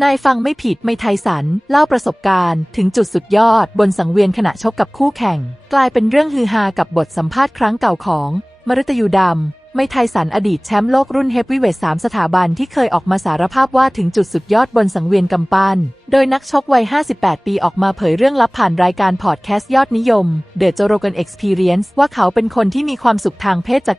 นายฟังไม่ผิดไม่ไทสัน เล่าประสบการณ์ ถึงจุดสุดยอด บนสังเวียนขณะชกกับคู่แข่ง กลายเป็นเรื่องฮือฮากับบทสัมภาษณ์ครั้งเก่าของ มฤตยูดำ ไม่ไทสันอดีตแชมป์โลกรุ่นเฮฟวีเวท3สถาบันที่เคยออกมาสารภาพว่าถึงจุดสุดยอดบนสังเวียนกำปั้น โดยนักชกวัย 58 ปีออกมาเผยเรื่องลับผ่านรายการพอดแคสต์ยอดนิยม The Joe Rogan Experience ว่าเขาเป็นคนที่มีความสุขทางเพศจาก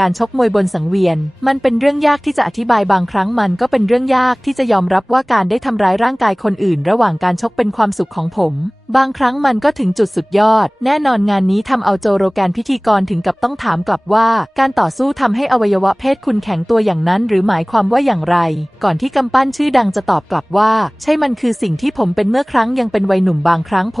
การชกมวยบนสังเวียน มันเป็นเรื่องยากที่จะอธิบายบางครั้งมันก็เป็นเรื่องยากที่จะยอมรับว่าการได้ทำร้ายร่างกายคนอื่น ระหว่างการชกเป็นความสุขของผม บางครั้งมันก็ถึงจุดสุดยอด แน่นอนงานนี้ทำเอาโจโรแกนพิธีกรถึงกับต้องถามกลับว่า การต่อสู้ทำให้อวัยวะเพศคุณแข็งตัวอย่างนั้น หรือหมายความว่าอย่างไร ก่อนที่กำปั้นชื่อดังจะตอบกลับว่า ใช่มันคือสิ่งที่ผมเป็นเมื่อครั้งยังเป็นวัยหนุ่มบางครั้งผ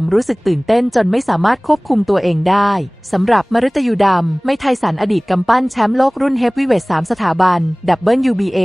มรู้สึกตื่นเต้นจนไม่สามารถควบคุมตัวเองได้สำหรับมฤตยูดำ ไม่ไทสันอดีตกำปั้นแชมป์โลกรุ่นเฮฟวีเวท3สถาบัน WBA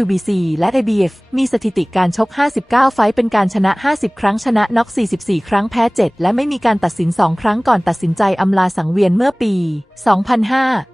WBC และ ABF มีสถิติการชก 59 ไฟเป็นการชนะ 50 ครั้งชนะน็อก 44 ครั้งแพ้ 7 และไม่มีการตัดสิน 2 ครั้งก่อนตัดสินใจอำลาสังเวียนเมื่อปี 2005